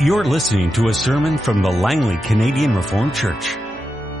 You're listening to a sermon from the Langley Canadian Reformed Church.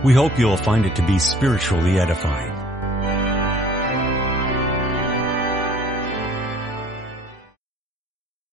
We hope you'll find it to be spiritually edifying.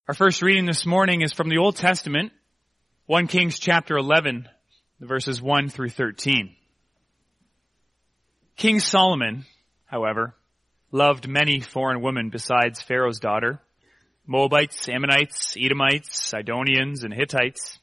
Our first reading this morning is from the Old Testament, 1 Kings chapter 11, verses 1 through 13. King Solomon, however, loved many foreign women besides Pharaoh's daughter, Moabites, Ammonites, Edomites, Sidonians, and Hittites.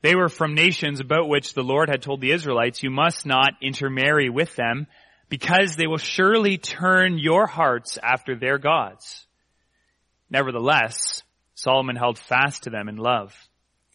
They were from nations about which the Lord had told the Israelites, you must not intermarry with them because they will surely turn your hearts after their gods. Nevertheless, Solomon held fast to them in love.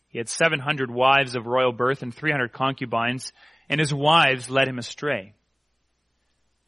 He had 700 wives of royal birth and 300 concubines, and his wives led him astray.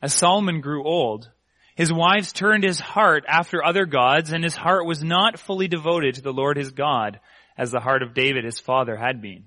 As Solomon grew old, his wives turned his heart after other gods, and his heart was not fully devoted to the Lord his God, as the heart of David his father had been.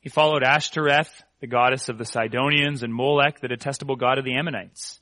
He followed Ashtoreth, the goddess of the Sidonians, and Molech, the detestable god of the Ammonites.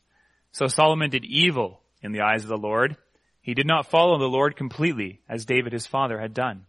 So Solomon did evil in the eyes of the Lord. He did not follow the Lord completely, as David his father had done.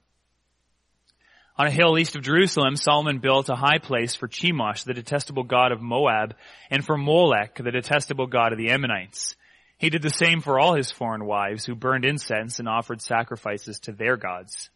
On a hill east of Jerusalem, Solomon built a high place for Chemosh, the detestable god of Moab, and for Molech, the detestable god of the Ammonites. He did the same for all his foreign wives who burned incense and offered sacrifices to their gods.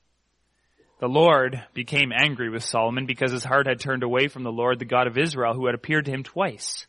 The Lord became angry with Solomon because his heart had turned away from the Lord, the God of Israel, who had appeared to him twice.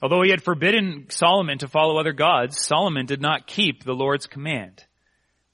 Although he had forbidden Solomon to follow other gods, Solomon did not keep the Lord's command.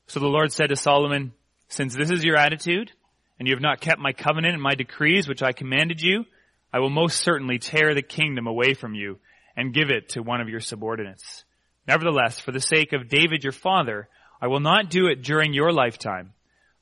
So the Lord said to Solomon, since this is your attitude, and you have not kept my covenant and my decrees which I commanded you, I will most certainly tear the kingdom away from you and give it to one of your subordinates. Nevertheless, for the sake of David your father, I will not do it during your lifetime.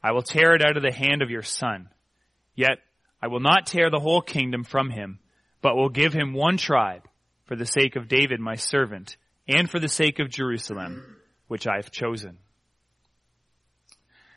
I will tear it out of the hand of your son. Yet I will not tear the whole kingdom from him, but will give him one tribe for the sake of David my servant and for the sake of Jerusalem, which I have chosen.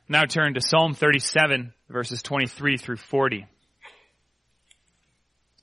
Now turn to Psalm 37 verses 23 through 40.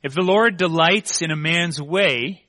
If the Lord delights in a man's way,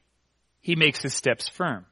he makes his steps firm.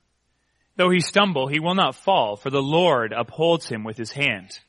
Though he stumble, he will not fall, for the Lord upholds him with his hand.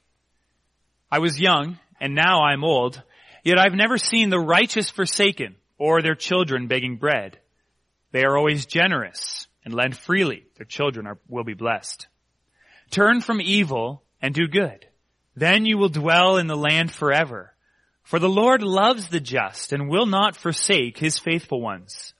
I was young, and now I am old, yet I've never seen the righteous forsaken, or their children begging bread. They are always generous, and lend freely. Their children are, will be blessed. Turn from evil, and do good. Then you will dwell in the land forever. For the Lord loves the just, and will not forsake his faithful ones.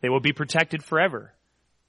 They will be protected forever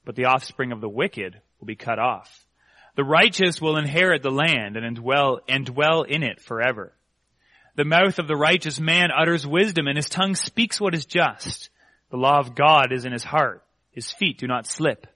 but the offspring of the wicked will be cut off. The righteous will inherit the land and dwell, and dwell in it forever. The mouth of the righteous man utters wisdom and his tongue speaks what is just. The law of God is in his heart. His feet do not slip.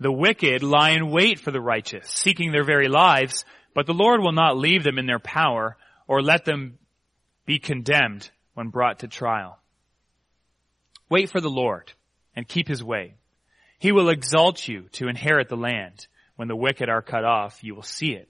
The wicked lie in wait for the righteous, seeking their very lives, but the Lord will not leave them in their power or let them be condemned when brought to trial. Wait for the Lord and keep his way. He will exalt you to inherit the land. When the wicked are cut off, you will see it.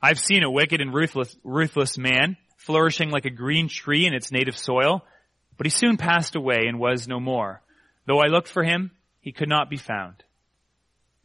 I've seen a wicked and ruthless, ruthless man flourishing like a green tree in its native soil, but he soon passed away and was no more. Though I looked for him, he could not be found.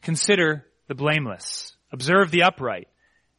Consider the blameless. Observe the upright.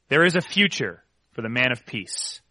There is a future for the man of peace,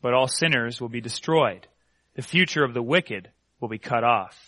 but all sinners will be destroyed. The future of the wicked will be cut off.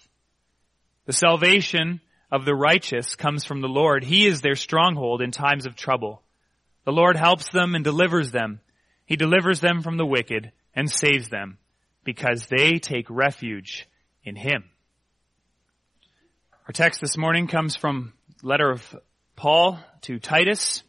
The salvation of the righteous comes from the Lord. He is their stronghold in times of trouble. The Lord helps them and delivers them. He delivers them from the wicked and saves them because they take refuge in Him. Our text this morning comes from letter of Paul to Titus,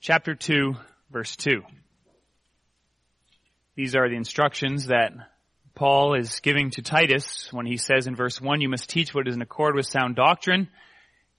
chapter 2, verse 2. These are the instructions that Paul is giving to Titus when he says in verse 1, you must teach what is in accord with sound doctrine.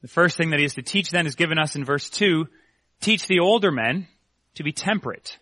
The first thing that he is to teach then is given us in verse 2, teach the older men to be temperate,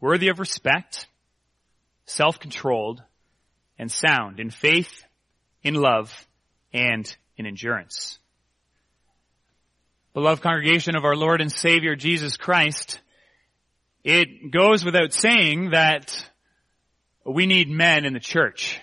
worthy of respect, self-controlled, and sound in faith, in love, and in endurance. Beloved congregation of our Lord and Savior Jesus Christ, it goes without saying that we need men in the church.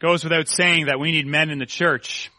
Goes without saying that we need men in the church.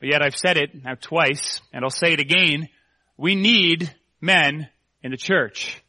But yet I've said it now twice, and I'll say it again. We need men in the church.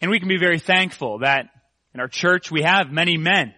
And we can be very thankful that in our church we have many men,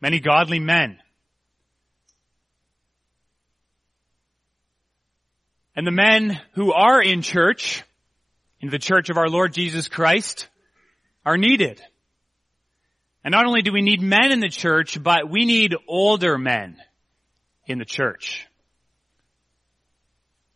many godly men. And the men who are in church, in the church of our Lord Jesus Christ, are needed. And not only do we need men in the church, but we need older men in the church.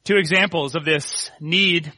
Two examples of this need.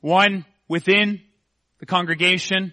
One within the congregation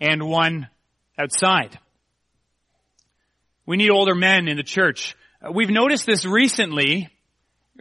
and one outside. We need older men in the church. Uh, we've noticed this recently,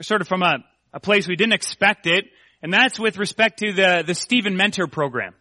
sort of from a, a place we didn't expect it, and that's with respect to the, the Stephen Mentor program.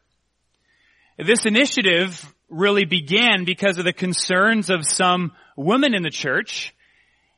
This initiative really began because of the concerns of some women in the church,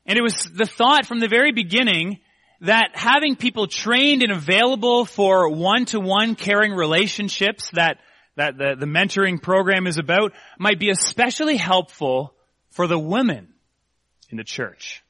and it was the thought from the very beginning that having people trained and available for one-to-one caring relationships that, that the, the mentoring program is about might be especially helpful for the women in the church.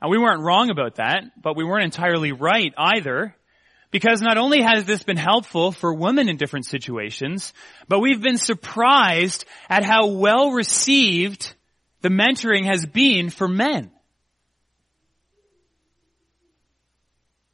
And we weren't wrong about that, but we weren't entirely right either. Because not only has this been helpful for women in different situations, but we've been surprised at how well received the mentoring has been for men.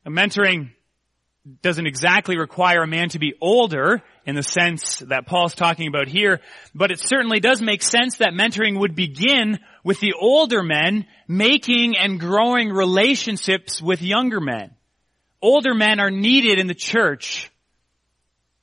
A mentoring doesn't exactly require a man to be older in the sense that Paul's talking about here, but it certainly does make sense that mentoring would begin with the older men making and growing relationships with younger men. Older men are needed in the church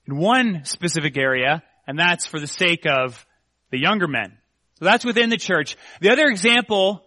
in one specific area, and that's for the sake of the younger men. So that's within the church. The other example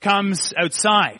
comes outside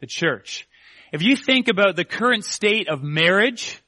the church. If you think about the current state of marriage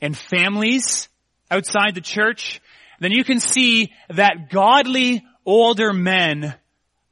and families outside the church, then you can see that godly older men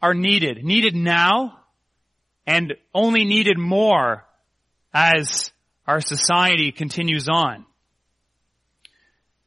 are needed. Needed now and only needed more as our society continues on.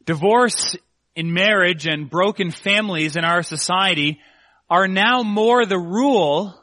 Divorce in marriage and broken families in our society are now more the rule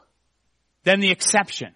than the exception.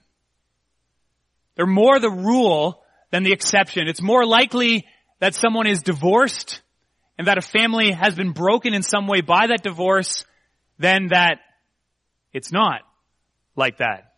They're more the rule than the exception. It's more likely that someone is divorced and that a family has been broken in some way by that divorce than that it's not like that.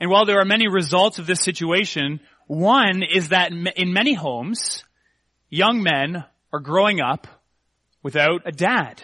And while there are many results of this situation, one is that in many homes, young men are growing up without a dad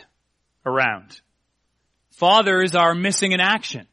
around. Fathers are missing in action.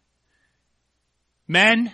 Men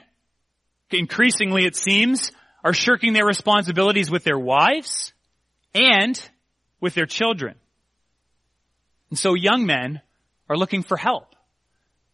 increasingly it seems, are shirking their responsibilities with their wives and with their children. And so young men are looking for help.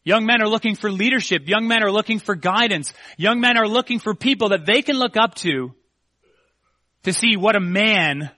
Young men are looking for leadership. Young men are looking for guidance. Young men are looking for people that they can look up to to see what a man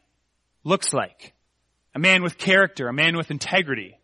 looks like. A man with character, a man with integrity.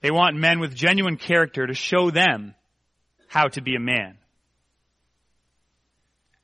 They want men with genuine character to show them how to be a man.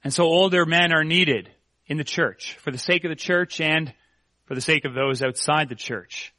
And so older men are needed in the church for the sake of the church and for the sake of those outside the church.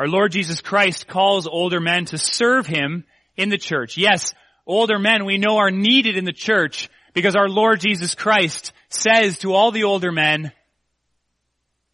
Our Lord Jesus Christ calls older men to serve Him in the church. Yes, older men we know are needed in the church because our Lord Jesus Christ says to all the older men,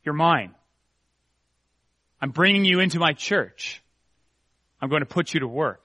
you're mine. I'm bringing you into my church. I'm going to put you to work.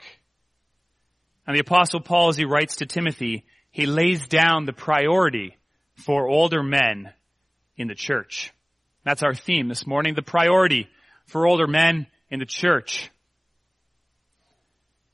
And the apostle Paul, as he writes to Timothy, he lays down the priority for older men in the church. That's our theme this morning, the priority for older men in the church.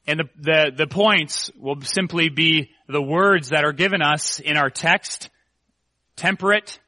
And the, the, the points will simply be the words that are given us in our text. Temperate,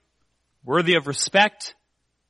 worthy of respect,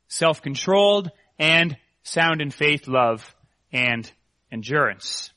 self-controlled, and sound in faith, love, and endurance.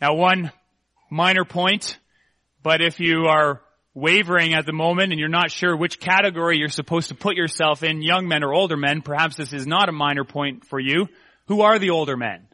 Now one minor point, but if you are wavering at the moment and you're not sure which category you're supposed to put yourself in, young men or older men, perhaps this is not a minor point for you. Who are the older men?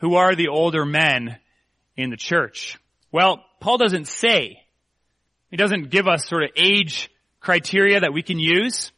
Who are the older men in the church? Well, Paul doesn't say. He doesn't give us sort of age criteria that we can use.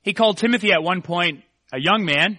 He called Timothy at one point a young man,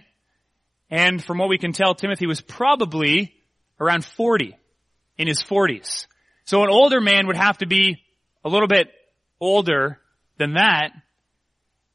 and from what we can tell, Timothy was probably around 40, in his 40s. So an older man would have to be a little bit older than that.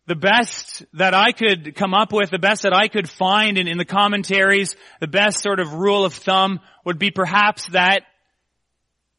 The best that I could come up with, the best that I could find in, in the commentaries, the best sort of rule of thumb would be perhaps that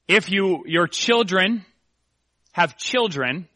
if you, your children have children,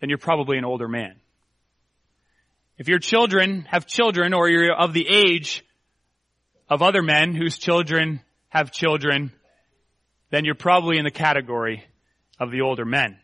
then you're probably an older man. If your children have children or you're of the age of other men whose children have children, then you're probably in the category of the older men.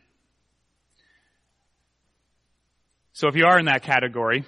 So if you are in that category,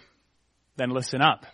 then listen up.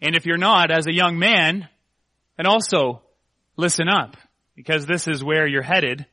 And if you're not, as a young man, then also listen up, because this is where you're headed.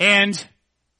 And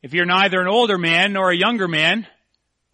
if you're neither an older man nor a younger man,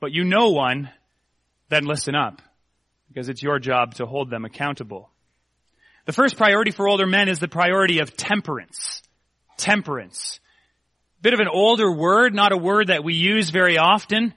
but you know one, then listen up, because it's your job to hold them accountable. The first priority for older men is the priority of temperance. Temperance. Bit of an older word, not a word that we use very often.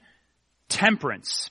Temperance.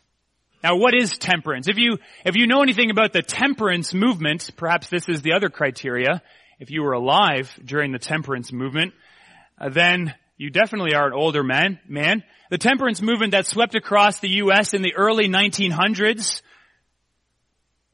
Now what is temperance? If you, if you know anything about the temperance movement, perhaps this is the other criteria. If you were alive during the temperance movement, uh, then you definitely are an older man, man. The temperance movement that swept across the U.S. in the early 1900s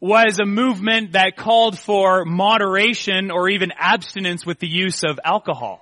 was a movement that called for moderation or even abstinence with the use of alcohol.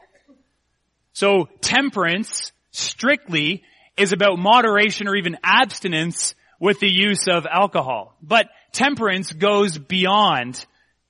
So temperance, strictly, is about moderation or even abstinence with the use of alcohol. But temperance goes beyond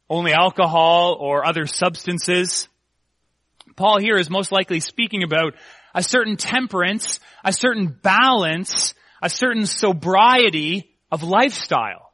only alcohol or other substances. Paul here is most likely speaking about a certain temperance, a certain balance, a certain sobriety of lifestyle.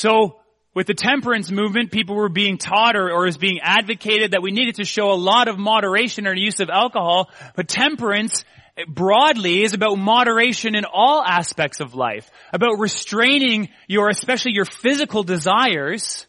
So with the temperance movement, people were being taught or, or is being advocated that we needed to show a lot of moderation in use of alcohol, but temperance eh, broadly is about moderation in all aspects of life, about restraining your, especially your physical desires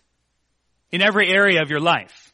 in every area of your life.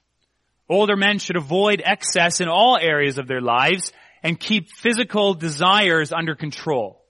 Older men should avoid excess in all areas of their lives and keep physical desires under control.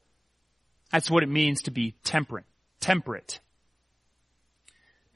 That's what it means to be temperate. Temperate.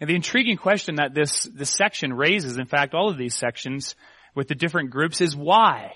And the intriguing question that this, this section raises, in fact, all of these sections with the different groups is why?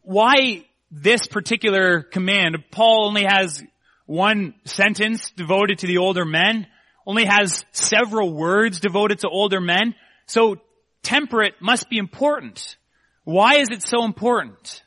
Why this particular command? Paul only has one sentence devoted to the older men, only has several words devoted to older men. So temperate must be important. Why is it so important?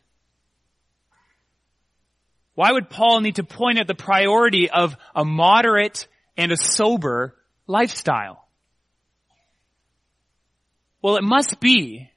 Why would Paul need to point at the priority of a moderate and a sober lifestyle? Well, it must be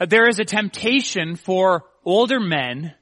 that there is a temptation for older men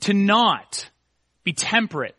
to not be temperate,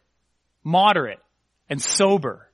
moderate, and sober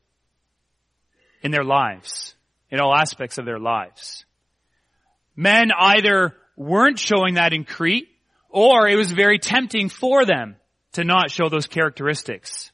in their lives, in all aspects of their lives. Men either weren't showing that in Crete, or it was very tempting for them to not show those characteristics.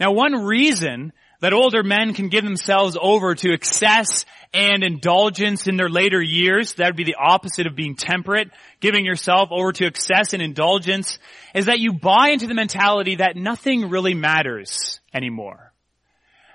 Now one reason that older men can give themselves over to excess and indulgence in their later years. That would be the opposite of being temperate. Giving yourself over to excess and indulgence is that you buy into the mentality that nothing really matters anymore.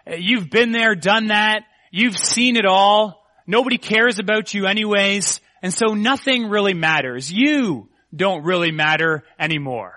Uh, you've been there, done that. You've seen it all. Nobody cares about you anyways. And so nothing really matters. You don't really matter anymore.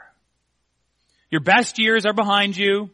Your best years are behind you.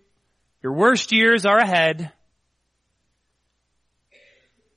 Your worst years are ahead.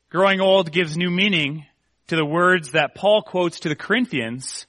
Growing old gives new meaning to the words that Paul quotes to the Corinthians.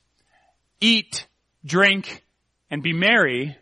Eat, drink, and be merry,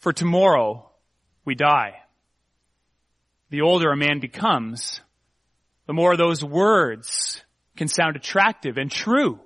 for tomorrow we die. The older a man becomes, the more those words can sound attractive and true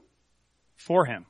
for him.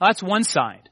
That's one side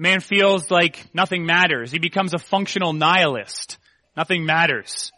man feels like nothing matters. He becomes a functional nihilist. Nothing matters.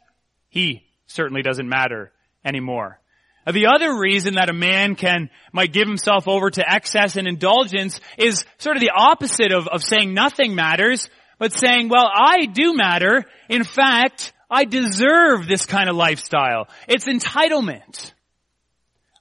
He certainly doesn't matter anymore. The other reason that a man can, might give himself over to excess and indulgence is sort of the opposite of, of saying nothing matters, but saying, well, I do matter. In fact, I deserve this kind of lifestyle. It's entitlement.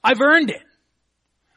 I've earned it.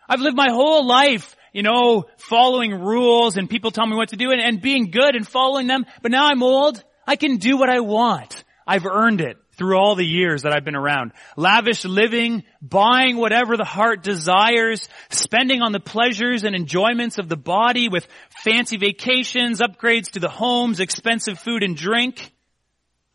I've lived my whole life you know, following rules and people tell me what to do and, and being good and following them. But now I'm old. I can do what I want. I've earned it through all the years that I've been around. Lavish living, buying whatever the heart desires, spending on the pleasures and enjoyments of the body with fancy vacations, upgrades to the homes, expensive food and drink.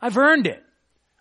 I've earned it.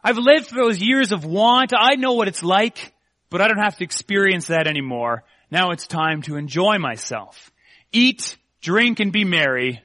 I've lived those years of want. I know what it's like, but I don't have to experience that anymore. Now it's time to enjoy myself. Eat, drink, and be merry.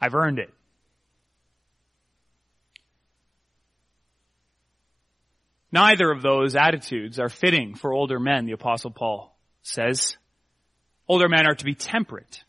I've earned it. Neither of those attitudes are fitting for older men, the apostle Paul says. Older men are to be temperate.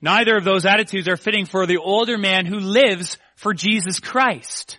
Neither of those attitudes are fitting for the older man who lives for Jesus Christ.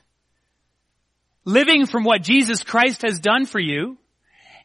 Living from what Jesus Christ has done for you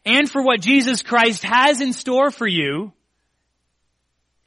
and for what Jesus Christ has in store for you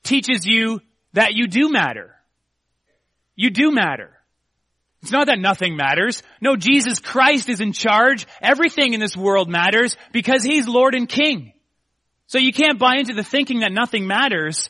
teaches you that you do matter. You do matter. It's not that nothing matters. No, Jesus Christ is in charge. Everything in this world matters because He's Lord and King. So you can't buy into the thinking that nothing matters,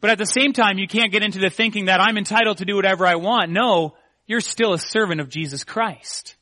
but at the same time you can't get into the thinking that I'm entitled to do whatever I want. No, you're still a servant of Jesus Christ.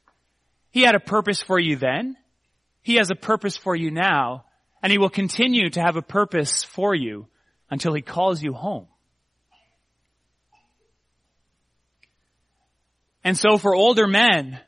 He had a purpose for you then. He has a purpose for you now, and He will continue to have a purpose for you until He calls you home. And so for older men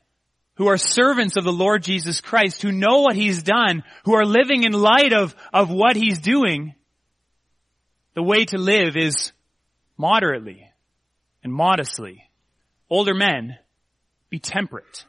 who are servants of the Lord Jesus Christ, who know what He's done, who are living in light of, of what He's doing, the way to live is moderately and modestly. Older men, be temperate.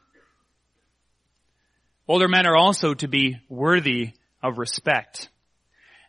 Older men are also to be worthy of respect.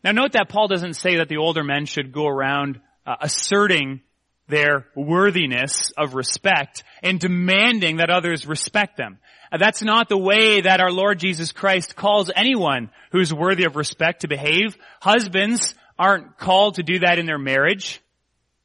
Now note that Paul doesn't say that the older men should go around uh, asserting their worthiness of respect and demanding that others respect them. Uh, that's not the way that our Lord Jesus Christ calls anyone who's worthy of respect to behave. Husbands aren't called to do that in their marriage.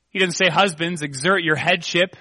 He doesn't say, husbands, exert your headship.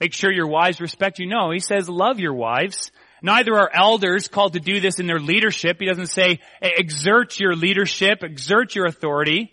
Make sure your wives respect you. No, he says, love your wives. Neither are elders called to do this in their leadership. He doesn't say, exert your leadership, exert your authority.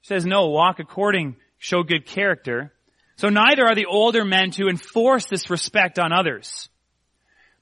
He says, no, walk according show good character. So neither are the older men to enforce this respect on others.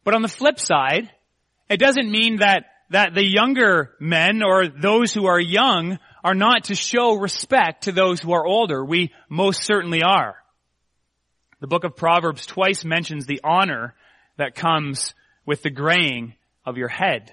But on the flip side, it doesn't mean that, that the younger men or those who are young are not to show respect to those who are older. We most certainly are. The book of Proverbs twice mentions the honor that comes with the graying of your head.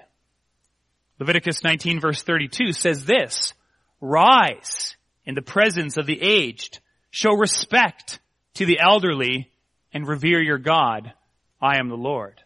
Leviticus 19 verse 32 says this, Rise, in the presence of the aged. Show respect to the elderly and revere your God. I am the Lord.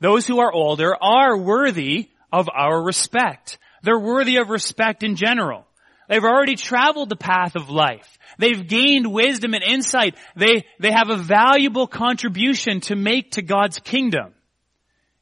Those who are older are worthy of our respect. They're worthy of respect in general. They've already traveled the path of life. They've gained wisdom and insight. They, they have a valuable contribution to make to God's kingdom.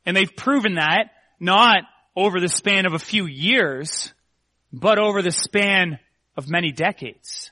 And they've proven that not over the span of a few years, but over the span of many decades.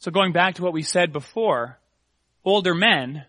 So going back to what we said before, older men,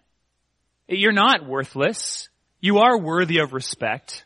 you're not worthless. You are worthy of respect,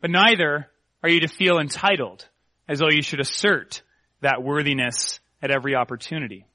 but neither are you to feel entitled as though you should assert that worthiness at every opportunity.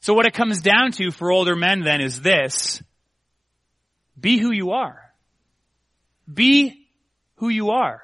So what it comes down to for older men then is this, be who you are. Be who you are.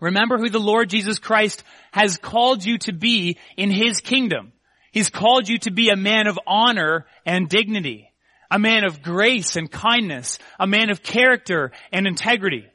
Remember who the Lord Jesus Christ has called you to be in His kingdom. He's called you to be a man of honor and dignity, a man of grace and kindness, a man of character and integrity.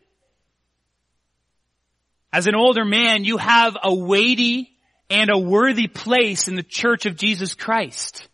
As an older man, you have a weighty and a worthy place in the church of Jesus Christ.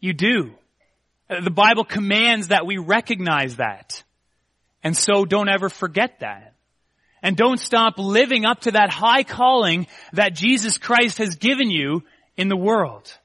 You do. Uh, the Bible commands that we recognize that. And so don't ever forget that. And don't stop living up to that high calling that Jesus Christ has given you in the world.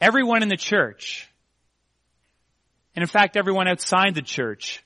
Everyone in the church, and in fact everyone outside the church,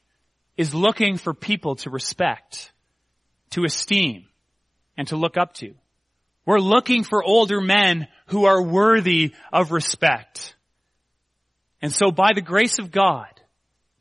is looking for people to respect, to esteem, and to look up to. We're looking for older men who are worthy of respect. And so by the grace of God,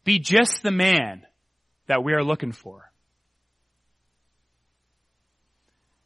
be just the man that we are looking for.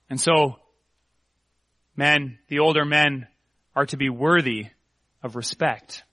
And so, men, the older men are to be worthy of respect.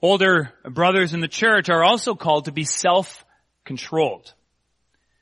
Older brothers in the church are also called to be self-controlled.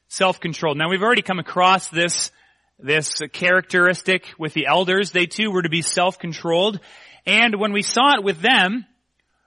Self-controlled. Now we've already come across this, this characteristic with the elders. They too were to be self-controlled. And when we saw it with them,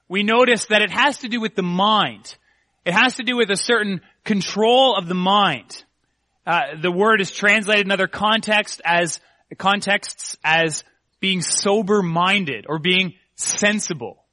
we noticed that it has to do with the mind. It has to do with a certain control of the mind. Uh, the word is translated in other contexts as contexts as being sober-minded or being sensible.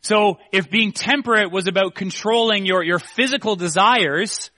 So if being temperate was about controlling your, your physical desires,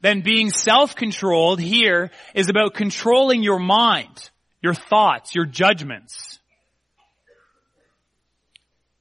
then being self-controlled here is about controlling your mind, your thoughts, your judgments.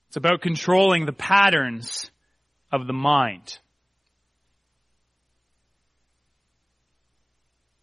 It's about controlling the patterns of the mind.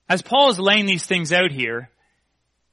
As Paul is laying these things out here,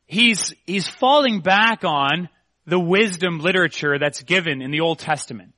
he's, he's falling back on the wisdom literature that's given in the Old Testament.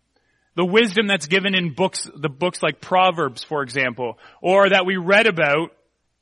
The wisdom that's given in books, the books like Proverbs, for example, or that we read about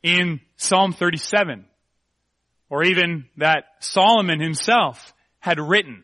in Psalm 37, or even that Solomon himself had written.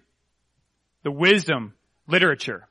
The wisdom literature.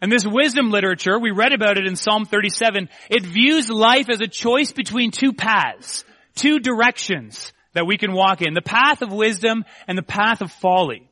And this wisdom literature, we read about it in Psalm 37, it views life as a choice between two paths, two directions that we can walk in, the path of wisdom and the path of folly.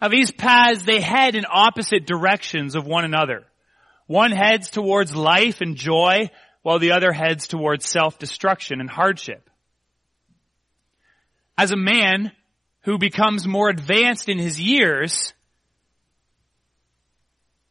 Now these paths, they head in opposite directions of one another. One heads towards life and joy, while the other heads towards self-destruction and hardship. As a man who becomes more advanced in his years,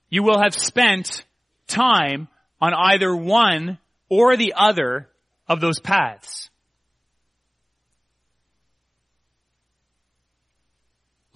you will have spent time on either one or the other of those paths.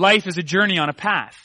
Life is a journey on a path.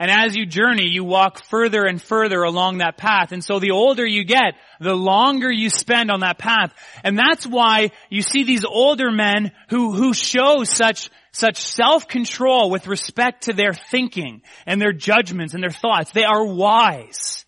And as you journey, you walk further and further along that path. And so the older you get, the longer you spend on that path. And that's why you see these older men who, who show such, such self-control with respect to their thinking and their judgments and their thoughts. They are wise.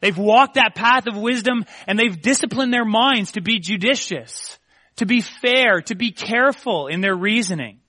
They've walked that path of wisdom and they've disciplined their minds to be judicious, to be fair, to be careful in their reasoning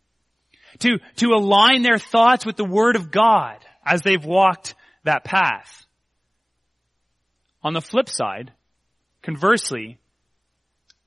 to, to align their thoughts with the Word of God as they've walked that path. On the flip side, conversely,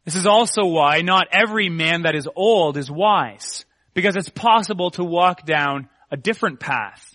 this is also why not every man that is old is wise, because it's possible to walk down a different path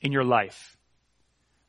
in your life.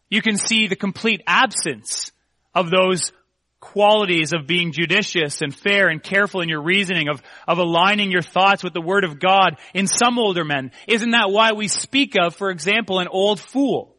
You can see the complete absence of those qualities of being judicious and fair and careful in your reasoning, of, of aligning your thoughts with the Word of God in some older men. Isn't that why we speak of, for example, an old fool?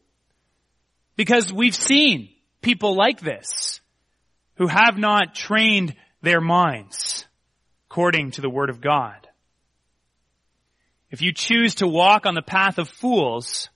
Because we've seen people like this who have not trained their minds according to the Word of God. If you choose to walk on the path of fools,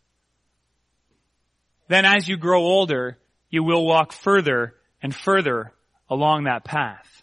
then as you grow older, you will walk further and further along that path.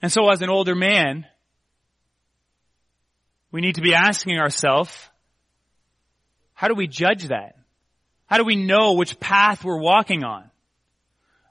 And so as an older man, we need to be asking ourselves, how do we judge that? How do we know which path we're walking on?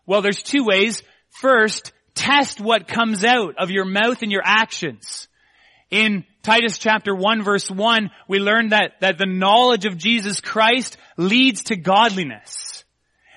Well, there's two ways. First, test what comes out of your mouth and your actions. In Titus chapter 1 verse 1, we learned that, that the knowledge of Jesus Christ leads to godliness.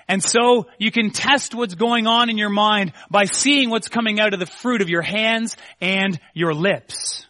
And so you can test what's going on in your mind by seeing what's coming out of the fruit of your hands and your lips.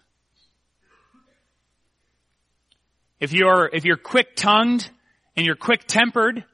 If you're, if you're quick-tongued and you're quick-tempered,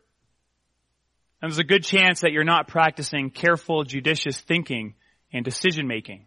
there's a good chance that you're not practicing careful, judicious thinking and decision making.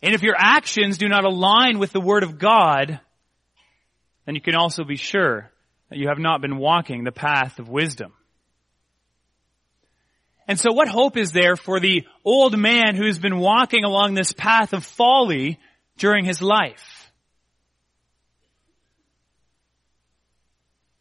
And if your actions do not align with the Word of God, then you can also be sure that you have not been walking the path of wisdom. And so what hope is there for the old man who's been walking along this path of folly during his life?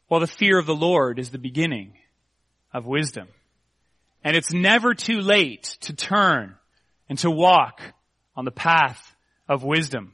Well, the fear of the Lord is the beginning of wisdom. And it's never too late to turn and to walk on the path of wisdom.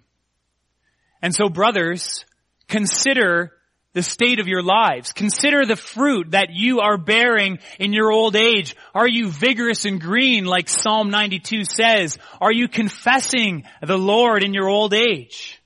And so brothers, consider the state of your lives. Consider the fruit that you are bearing in your old age. Are you vigorous and green like Psalm 92 says? Are you confessing the Lord in your old age?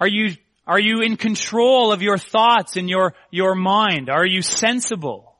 Are you, are you in control of your thoughts and your, your mind? Are you sensible?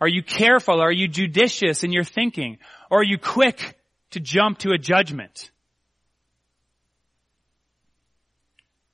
Are you careful? Are you judicious in your thinking? Or are you quick to jump to a judgment?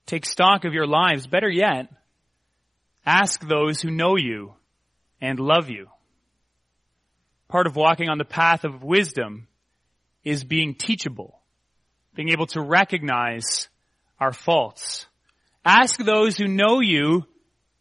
Take stock of your lives. Better yet, ask those who know you and love you. Part of walking on the path of wisdom is being teachable, being able to recognize our faults. Ask those who know you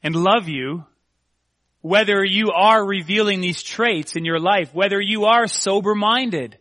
and love you whether you are revealing these traits in your life, whether you are sober minded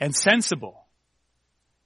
and sensible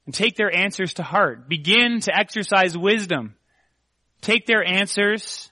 and take their answers to heart. Begin to exercise wisdom. Take their answers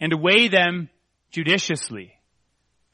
and weigh them judiciously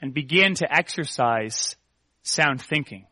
and begin to exercise sound thinking.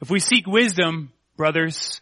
If we seek wisdom, brothers,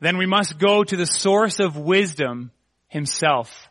then we must go to the source of wisdom himself,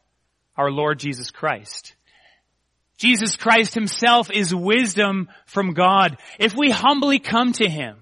our Lord Jesus Christ. Jesus Christ himself is wisdom from God. If we humbly come to him,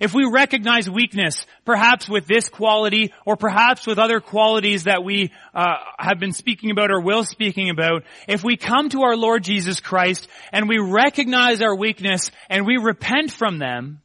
if we recognize weakness, perhaps with this quality or perhaps with other qualities that we uh, have been speaking about or will speaking about, if we come to our Lord Jesus Christ and we recognize our weakness and we repent from them,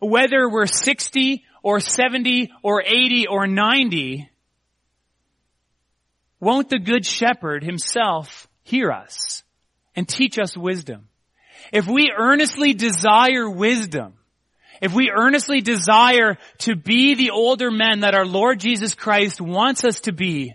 whether we're 60 or 70 or 80 or 90, won't the good shepherd himself hear us and teach us wisdom? If we earnestly desire wisdom, if we earnestly desire to be the older men that our Lord Jesus Christ wants us to be,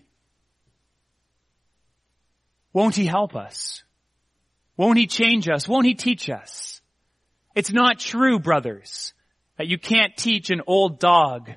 won't He help us? Won't He change us? Won't He teach us? It's not true, brothers, that you can't teach an old dog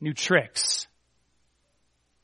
new tricks.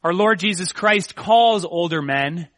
Our Lord Jesus Christ calls older men,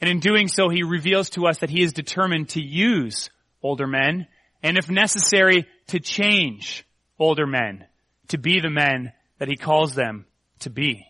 and in doing so, He reveals to us that He is determined to use older men and if necessary, to change older men to be the men that he calls them to be.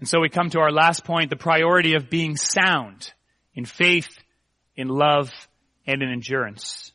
And so we come to our last point, the priority of being sound in faith, in love, and in endurance.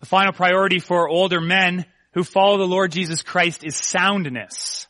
The final priority for older men who follow the Lord Jesus Christ is soundness.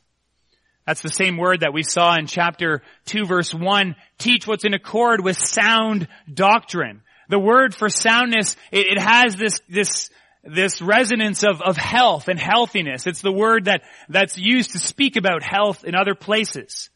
That's the same word that we saw in chapter 2 verse 1. Teach what's in accord with sound doctrine. The word for soundness, it, it has this, this, this resonance of, of health and healthiness. It's the word that, that's used to speak about health in other places.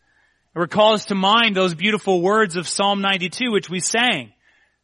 It recalls to mind those beautiful words of Psalm 92, which we sang.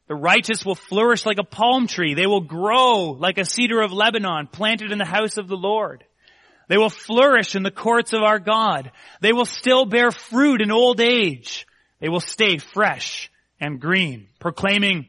The righteous will flourish like a palm tree. They will grow like a cedar of Lebanon, planted in the house of the Lord. They will flourish in the courts of our God. They will still bear fruit in old age. They will stay fresh and green, proclaiming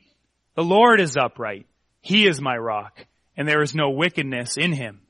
the Lord is upright. He is my rock, and there is no wickedness in him.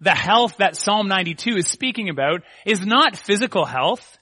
The health that Psalm 92 is speaking about is not physical health.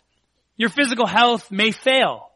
Your physical health may fail,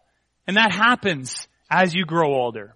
and that happens as you grow older.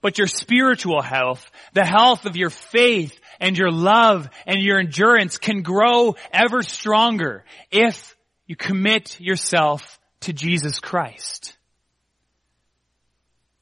But your spiritual health, the health of your faith and your love and your endurance can grow ever stronger if you commit yourself to Jesus Christ.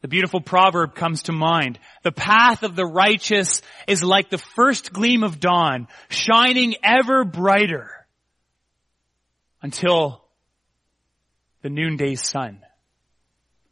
The beautiful proverb comes to mind. The path of the righteous is like the first gleam of dawn, shining ever brighter until the noonday sun.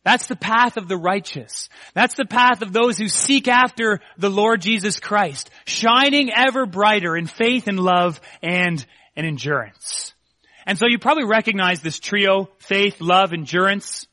That's the path of the righteous. That's the path of those who seek after the Lord Jesus Christ, shining ever brighter in faith and love and in endurance. And so you probably recognize this trio, faith, love, endurance.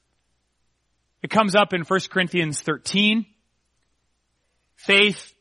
It comes up in 1 Corinthians 13. Faith,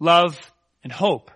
love, and hope.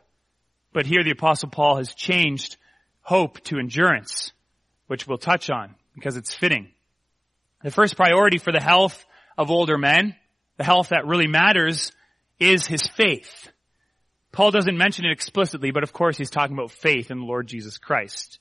But here the apostle Paul has changed hope to endurance, which we'll touch on because it's fitting. The first priority for the health of older men, the health that really matters, is his faith. Paul doesn't mention it explicitly, but of course he's talking about faith in the Lord Jesus Christ.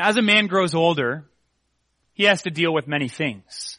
As a man grows older, he has to deal with many things.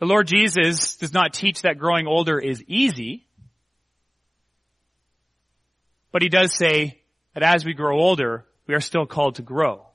The Lord Jesus does not teach that growing older is easy, but he does say that as we grow older, we are still called to grow.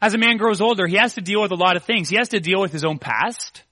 As a man grows older, he has to deal with a lot of things. He has to deal with his own past,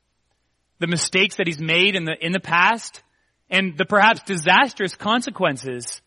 the mistakes that he's made in the, in the past, and the perhaps disastrous consequences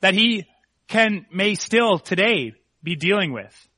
that he can, may still today be dealing with.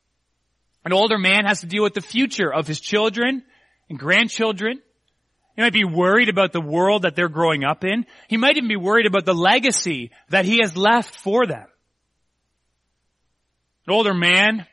An older man has to deal with the future of his children and grandchildren. He might be worried about the world that they're growing up in. He might even be worried about the legacy that he has left for them. An older man,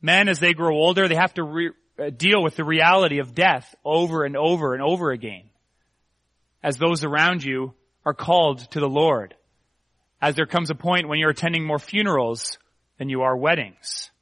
men as they grow older, they have to re- uh, deal with the reality of death over and over and over again. As those around you are called to the Lord. As there comes a point when you're attending more funerals than you are weddings.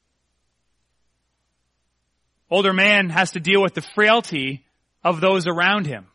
Older man has to deal with the frailty of those around him,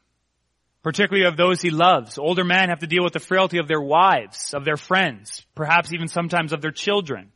particularly of those he loves. Older men have to deal with the frailty of their wives, of their friends, perhaps even sometimes of their children.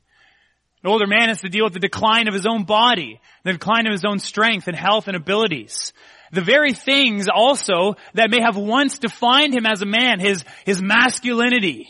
An older man has to deal with the decline of his own body, the decline of his own strength and health and abilities. The very things also that may have once defined him as a man, his, his masculinity,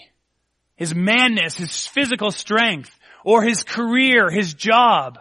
his manness, his physical strength, or his career, his job,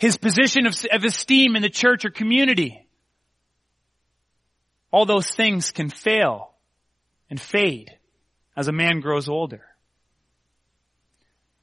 his position of, of esteem in the church or community. All those things can fail and fade as a man grows older.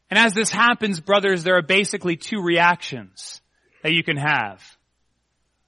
And as this happens, brothers, there are basically two reactions that you can have.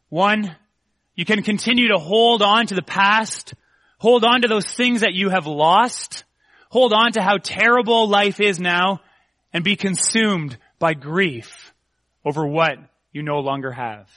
One, you can continue to hold on to the past, hold on to those things that you have lost, hold on to how terrible life is now, and be consumed by grief over what you no longer have.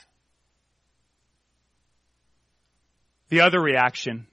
The other reaction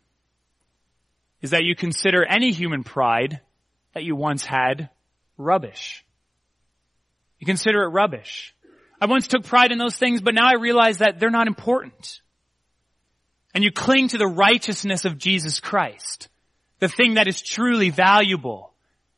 is that you consider any human pride that you once had rubbish. You consider it rubbish. I once took pride in those things, but now I realize that they're not important. And you cling to the righteousness of Jesus Christ, the thing that is truly valuable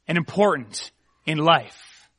and important in life.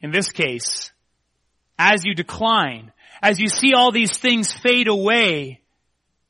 In this case, as you decline, as you see all these things fade away,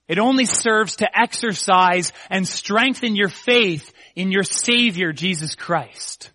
it only serves to exercise and strengthen your faith in your Savior, Jesus Christ,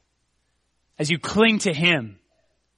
as you cling to Him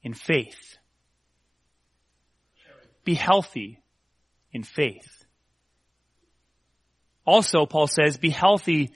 in faith. Be healthy in faith. Also, Paul says, be healthy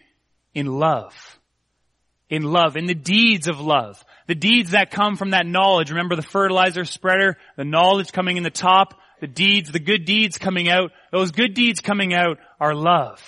in love. In love, in the deeds of love. The deeds that come from that knowledge. Remember the fertilizer spreader, the knowledge coming in the top, the deeds, the good deeds coming out. Those good deeds coming out are love.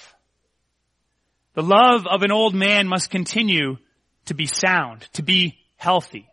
The love of an old man must continue to be sound, to be healthy.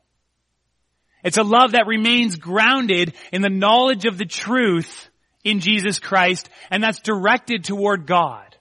It's a love that remains grounded in the knowledge of the truth in Jesus Christ, and that's directed toward God.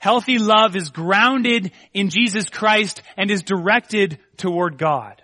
Healthy love is grounded in Jesus Christ and is directed toward God.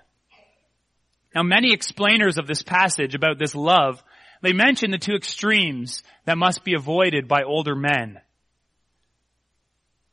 Now many explainers of this passage about this love, they mention the two extremes that must be avoided by older men.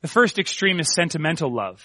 The first extreme is sentimental love.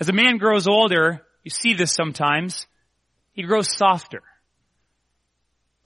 As a man grows older, you see this sometimes, he grows softer.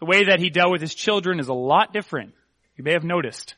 The way that he dealt with his children is a lot different, you may have noticed,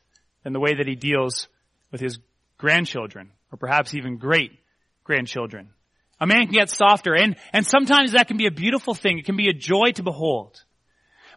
than the way that he deals with his grandchildren, or perhaps even great grandchildren. A man can get softer, and, and sometimes that can be a beautiful thing. It can be a joy to behold.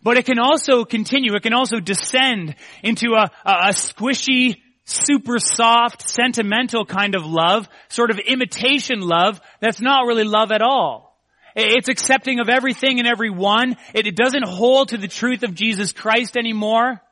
But it can also continue, it can also descend into a, a, a squishy, super soft, sentimental kind of love, sort of imitation love, that's not really love at all. It's accepting of everything and everyone. It, it doesn't hold to the truth of Jesus Christ anymore.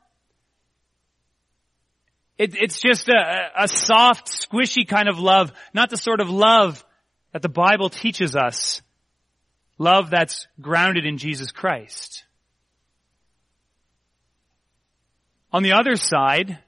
It, it's just a, a soft, squishy kind of love, not the sort of love that the Bible teaches us. Love that's grounded in Jesus Christ. On the other side,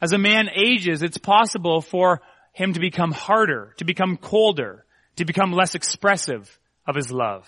as a man ages, it's possible for him to become harder, to become colder, to become less expressive of his love.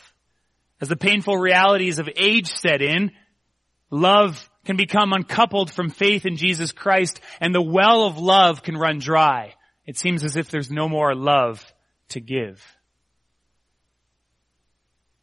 As the painful realities of age set in, love can become uncoupled from faith in Jesus Christ and the well of love can run dry. It seems as if there's no more love to give.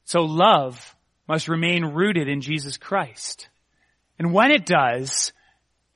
So love must remain rooted in Jesus Christ. And when it does,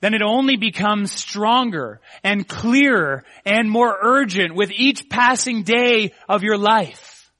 then it only becomes stronger and clearer and more urgent with each passing day of your life.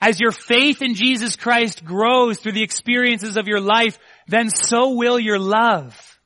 As your faith in Jesus Christ grows through the experiences of your life, then so will your love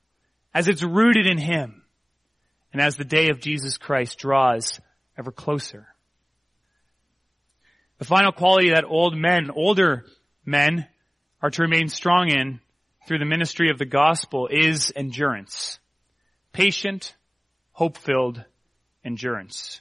as it's rooted in Him and as the day of Jesus Christ draws ever closer. The final quality that old men, older men, are to remain strong in through the ministry of the gospel is endurance. Patient, hope-filled endurance.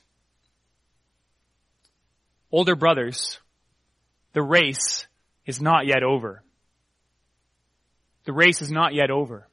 Older brothers, the race is not yet over. The race is not yet over.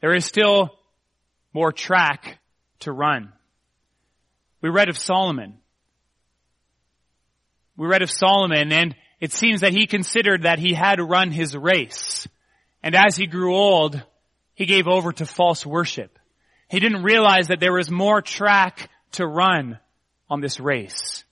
There is still more track to run. We read of Solomon. We read of Solomon and it seems that he considered that he had run his race. And as he grew old, he gave over to false worship. He didn't realize that there was more track to run on this race.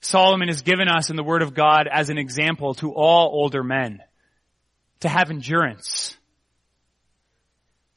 Solomon is given us in the Word of God as an example to all older men to have endurance.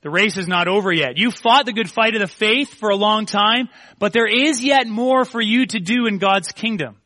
The race is not over yet. You fought the good fight of the faith for a long time, but there is yet more for you to do in God's kingdom.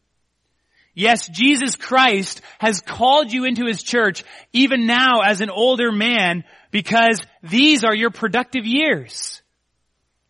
Yes, Jesus Christ has called you into His church even now as an older man because these are your productive years.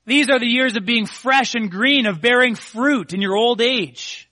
These are the years of being fresh and green, of bearing fruit in your old age,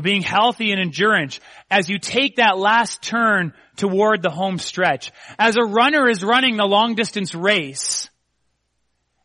of being healthy and endurance as you take that last turn toward the home stretch. As a runner is running the long distance race,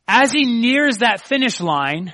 as he nears that finish line,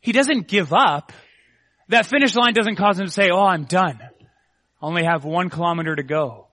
he doesn't give up. That finish line doesn't cause him to say, oh, I'm done. I only have one kilometer to go.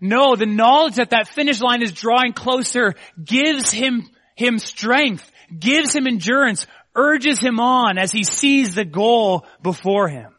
No, the knowledge that that finish line is drawing closer gives him, him strength, gives him endurance, urges him on as he sees the goal before him.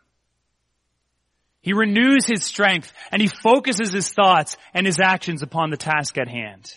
He renews his strength and he focuses his thoughts and his actions upon the task at hand.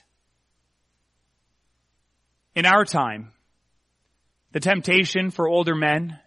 In our time, the temptation for older men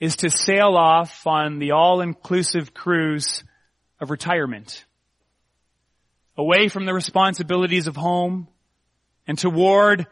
is to sail off on the all-inclusive cruise of retirement. Away from the responsibilities of home and toward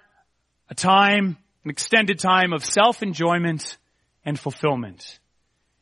a time, an extended time of self-enjoyment and fulfillment.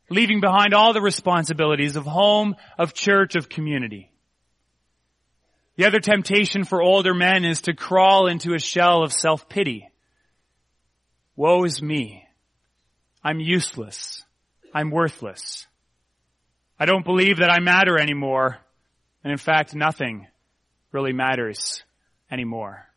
Leaving behind all the responsibilities of home, of church, of community. The other temptation for older men is to crawl into a shell of self-pity. Woe is me. I'm useless. I'm worthless. I don't believe that I matter anymore. And in fact, nothing really matters anymore.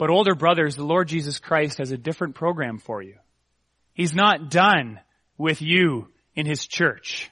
But older brothers, the Lord Jesus Christ has a different program for you. He's not done with you in His church.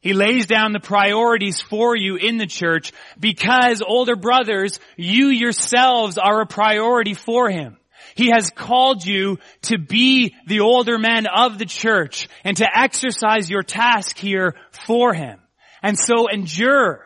He lays down the priorities for you in the church because older brothers, you yourselves are a priority for Him. He has called you to be the older men of the church and to exercise your task here for Him. And so endure,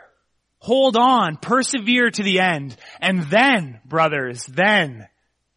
hold on, persevere to the end, and then, brothers, then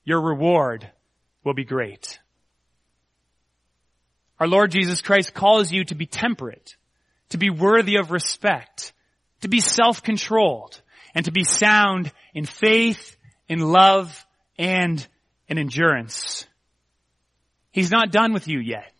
your reward will be great. Our Lord Jesus Christ calls you to be temperate, to be worthy of respect, to be self-controlled, and to be sound in faith, in love, and in endurance. He's not done with you yet.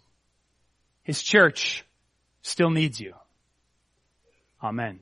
His church still needs you. Amen.